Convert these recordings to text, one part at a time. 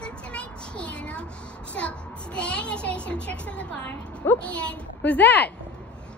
welcome to my channel. So today I'm gonna show you some tricks on the bar. Oop. And Who's that?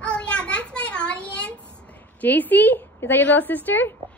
oh yeah, that's my audience. JC? Is that your little sister?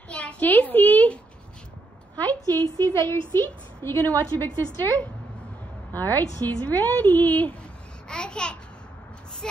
Yeah. JC! Hi, JC. Is that your seat? Are You gonna watch your big sister? All right, she's ready. Okay. So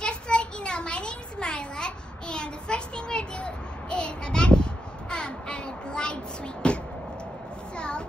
just to let you know, my name is Myla, and the first thing we're gonna do is a back um a glide swing. So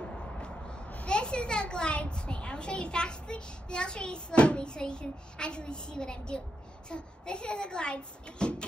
this is a glide swing. I'll show you fastly, then I'll show you slowly so you can actually see what I'm doing. So this is a glide swing.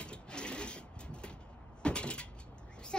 So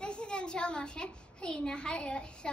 this is in slow motion, so you know how to do it. So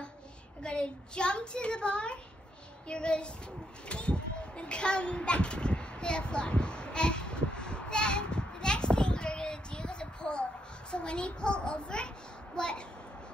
you're gonna jump to the bar, you're swing and come back to the floor. And then the next thing we're gonna do is a pull over. So when you pull over, what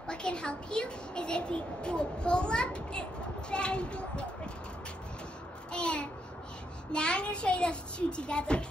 what can help you is if you do a pull up and then go. And now I'm gonna show you those two together.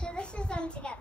So this is them together.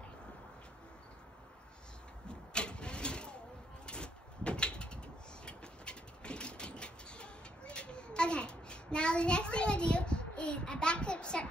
Okay, now the next thing we do is a back hip circle.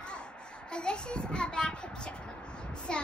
So this is a back hip circle. So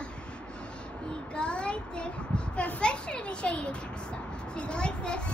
you go like this. For first, let me show you the cast. So you go like this.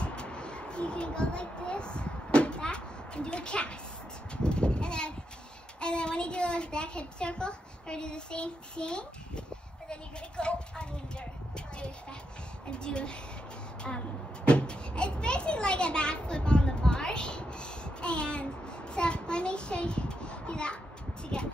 You can go like this, like that, and do a cast. And then, and then when you do a back hip circle, you're gonna do the same thing, but then you're gonna go under, and do. Um, it's basically like a backflip on the bar. And so let me show you that together.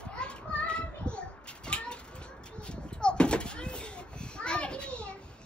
Oh. Okay.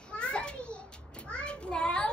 So, now,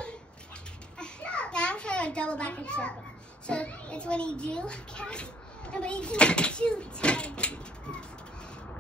double back and circle. So it's when you do cast and when you do two times.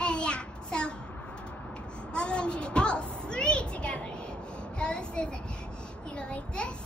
And yeah, so one of them should do all three together. So this is it. You go like this.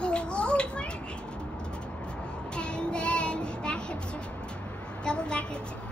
pull over, and then back hip circle, double back hip circle.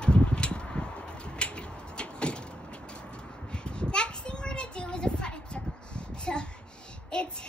Next thing we're gonna do is a front hip circle. So it's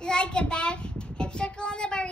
like a back hip circle on the bar.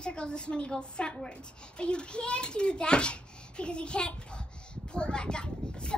Front hip circle is when you go frontwards, but you can't do that because you can't pull back up. So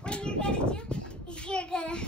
what you're gonna do is you're gonna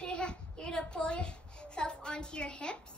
you're gonna pull yourself onto your hips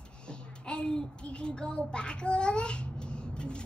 and you can go back a little bit,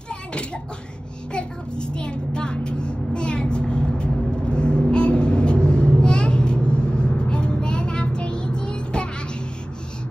then go. That helps you stay on the bar. And, then, and then after you do that,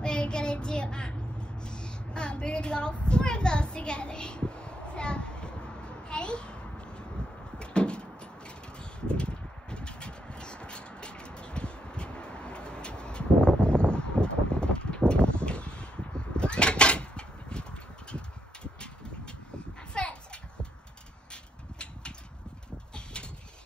we're gonna do, um, um, we're four of those together. So, ready? Front circle.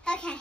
Okay.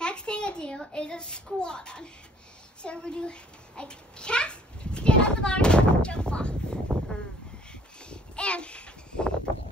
Next thing I do is a squat on. So we do a cast, stand on the bar, jump off. And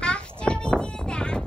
after we do that,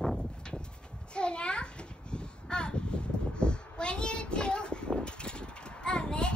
so now, um, when you do um it,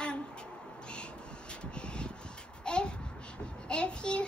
um, if if you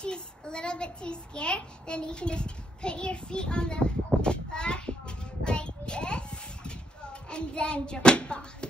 too a little bit too scared, then you can just put your feet on the bar like this, and then jump off.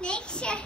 make sure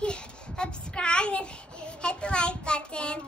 you subscribe and hit the like button.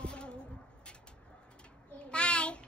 Bye.